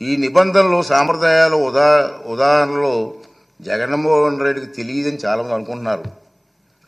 ఈ నిబంధనలు సాంప్రదాయాలు ఉదా ఉదాహరణలు జగన్మోహన్ రెడ్డికి తెలియదని చాలామంది అనుకుంటున్నారు.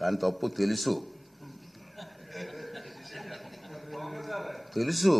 కానీ తప్పు తెలుసు. తెలుసు.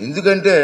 ఎందుకంటే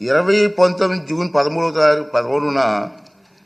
ఇరవై పంతొమ్మిది జూన్ పదమూడవ తారీఖు పదమూడున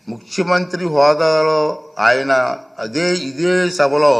ముఖ్యమంత్రి హోదాలో ఆయన అదే ఇదే సభలో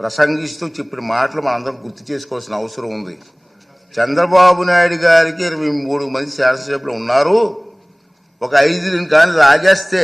ప్రసంగిస్తూ చెప్పిన మాటలు మనందరం గుర్తు చేసుకోవాల్సిన అవసరం ఉంది. చంద్రబాబు నాయుడు గారికి ఇరవై మూడు మంది శాసనసభ్యులు ఉన్నారు. ఒక ఐదు కానీ రాజేస్తే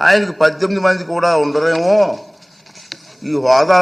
ఆయనకు పద్దెనిమిది మంది కూడా ఉండరేమో. ఈ హోదా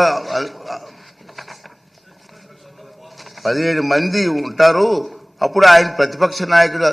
పదిహేడు మంది ఉంటారు. అప్పుడు ఆయన ప్రతిపక్ష నాయకుడు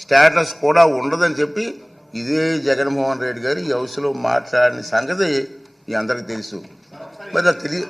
స్టేటస్ కూడా ఉండదని చెప్పి ఇదే జగన్మోహన్ రెడ్డి గారు ఈ హౌస్లో మాట్లాడిన సంగతి మీ అందరికీ తెలుసు. మరి తెలియదు తెలియ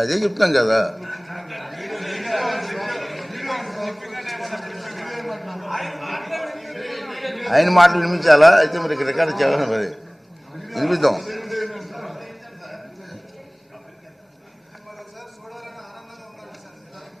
అదే చెప్తాం కదా ఆయన మాటలు వినిపించాలా అయితే మరి ఇక్కడ రికార్డు చేయాలి మరి వినిపిద్దాం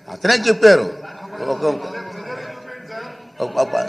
అతనే చెప్పారు ఒక ఒక- ఒక-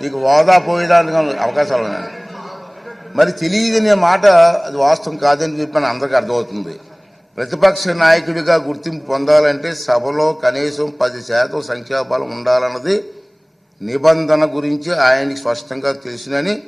నీకు హోదా పోయేదానికి అవకాశాలు ఉన్నాయి మరి తెలియదనే మాట అది వాస్తవం కాదని చెప్పి అందరికీ అర్థమవుతుంది. ప్రతిపక్ష నాయకుడిగా గుర్తింపు పొందాలంటే సభలో కనీసం పది శాతం సంఖ్యాబలం ఉండాలన్నది నిబంధన గురించి ఆయనకి స్పష్టంగా తెలిసినని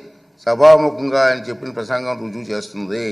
సభాముఖంగా ఆయన చెప్పిన ప్రసంగం రుజువు చేస్తుంది.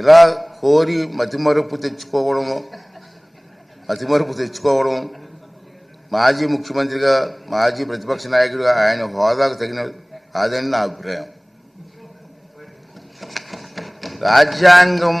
ఇలా కోరి మతిమరుపు తెచ్చుకోవడం మతిమరుపు తెచ్చుకోవడం మాజీ ముఖ్యమంత్రిగా మాజీ ప్రతిపక్ష నాయకుడిగా ఆయన హోదాకు తగిన కాదని నా అభిప్రాయం. రాజ్యాంగం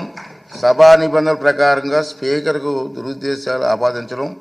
సభా నిబంధనల ప్రకారంగా స్పీకర్కు దురుద్దేశాలు ఆపాదించడం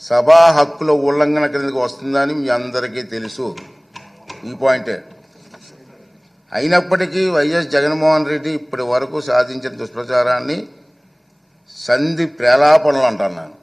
సభా హక్కుల ఉల్లంఘన కిందకు వస్తుందని మీ అందరికీ తెలుసు. ఈ పాయింటే. అయినప్పటికీ వైఎస్ జగన్మోహన్ రెడ్డి ఇప్పటి వరకు సాధించిన దుష్ప్రచారాన్ని సంధి ప్రేలాపనలు అంటాను నేను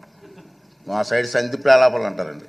మా సైడ్ సంధి ప్రేలాపనలు అంటారండి.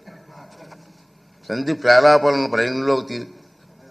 సంధి ప్రేలాపనలను పరిగణలోకి తీ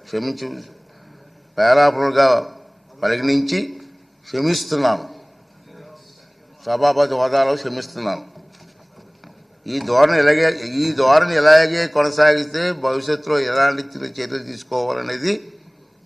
క్షమించి ప్రేలాపనలుగా పరిగణించి క్షమిస్తున్నాను. సభాపతి హోదాలో క్షమిస్తున్నాను. ఈ ధోరణి ఇలాగే ఈ ధోరణి ఇలాగే కొనసాగితే భవిష్యత్తులో ఎలాంటి చర్యలు తీసుకోవాలనేది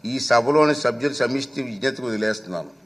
ఈ సభలోని సభ్యుల సమిష్టి విజ్ఞతకు వదిలేస్తున్నాను.